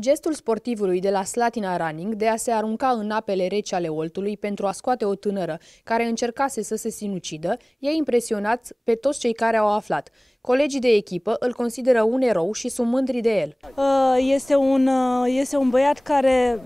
Gestul sportivului de la Slatina Running de a se arunca în apele reci ale Oltului pentru a scoate o tânără care încercase să se sinucidă i-a impresionat pe toți cei care au aflat. Colegii de echipă îl consideră un erou și sunt mândri de el. Uh, este un, uh, este un băiat care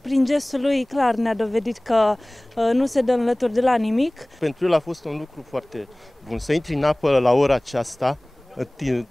prin gestul lui clar ne-a dovedit că uh, nu se dă înlături de la nimic. Pentru el a fost un lucru foarte bun. Să intri în apă la ora aceasta,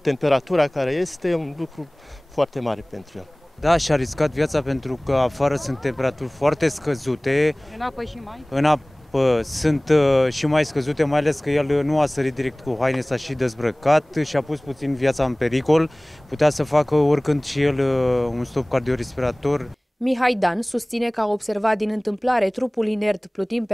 temperatura care este, un lucru foarte mare pentru el. Da, și-a riscat viața pentru că afară sunt temperaturi foarte scăzute. În apă și mai? În apă sunt uh, și mai scăzute, mai ales că el nu a sărit direct cu haine, s-a și dezbrăcat și a pus puțin viața în pericol. Putea să facă oricând și el uh, un stop cardiorespirator. Mihai Dan susține că a observat din întâmplare trupul inert plutind pe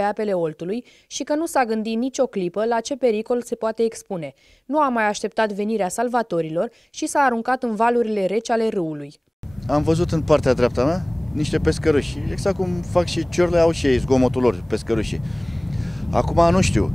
apele Oltului și că nu s-a gândit nicio clipă la ce pericol se poate expune. Nu a mai așteptat venirea salvatorilor și s-a aruncat în valurile reci ale râului. Am văzut în partea dreapta mea niște pescăruși, exact cum fac și ciorle, au și ei zgomotul lor, pescărușii. Acum nu știu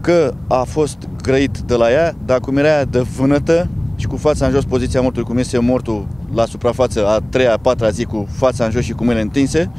că a fost grăit de la ea, dar cum era de vânătă și cu fața în jos poziția mortului, cum este mortul la suprafață a treia, a patra zi cu fața în jos și cu mâinile întinse,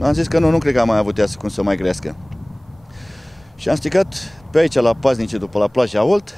am zis că nu, nu cred că am mai avut ea cum să mai crească. Și am stricat pe aici la paznice după la plaja Olt,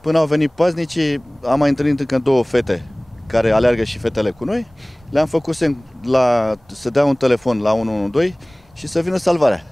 până au venit paznicii, am mai întâlnit încă două fete care aleargă și fetele cu noi, le-am făcut semn la, să dea un telefon la 112 și să vină salvarea.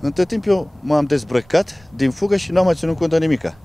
Între timp eu m-am dezbrăcat din fugă și nu am mai ținut cont de nimica.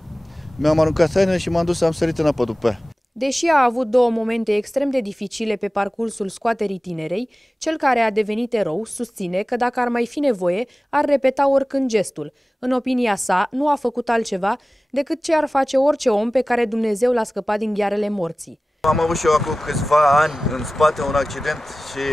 Mi-am aruncat hainele și m-am dus, am sărit în apă după ea. Deși a avut două momente extrem de dificile pe parcursul scoaterii tinerei, cel care a devenit erou susține că dacă ar mai fi nevoie, ar repeta oricând gestul. În opinia sa, nu a făcut altceva decât ce ar face orice om pe care Dumnezeu l-a scăpat din ghearele morții. Am avut și eu acum câțiva ani în spate un accident și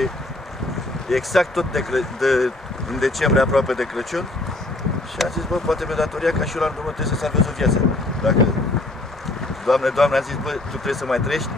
exact tot de, de, în decembrie, aproape de Crăciun. Și am zis, bă, poate pe datoria ca și eu la urmă trebuie să salvez o viață. Dacă, Doamne, Doamne, am zis, bă, tu trebuie să mai trăiești.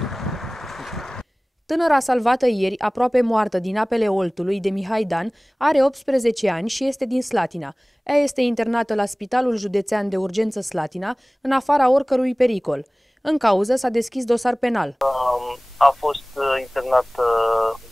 Tânăra salvată ieri, aproape moartă din apele Oltului de Mihai Dan, are 18 ani și este din Slatina. Ea este internată la Spitalul Județean de Urgență Slatina, în afara oricărui pericol. În cauză s-a deschis dosar penal. A fost uh, internat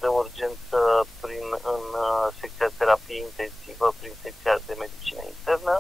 de urgență prin, în uh, secția terapie intensivă, prin secția de medicină internă.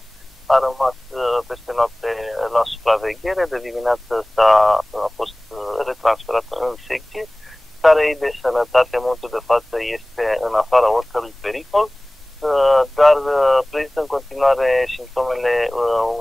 A rămas uh, peste noapte la supraveghere. De dimineață s-a, a fost retransferat în secție. Starea ei de sănătate, în momentul de față, este în afara oricărui pericol dar prezintă în continuare simptomele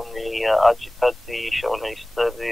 unei agitații și unei stări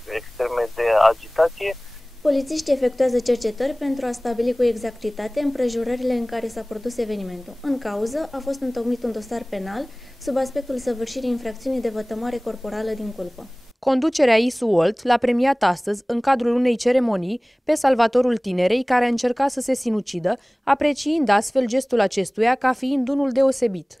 extreme de agitație. Polițiștii efectuează cercetări pentru a stabili cu exactitate împrejurările în care s-a produs evenimentul. În cauză a fost întocmit un dosar penal sub aspectul săvârșirii infracțiunii de vătămare corporală din culpă. Conducerea ISU Olt l-a premiat astăzi, în cadrul unei ceremonii, pe salvatorul tinerei care a încercat să se sinucidă, apreciind astfel gestul acestuia ca fiind unul deosebit.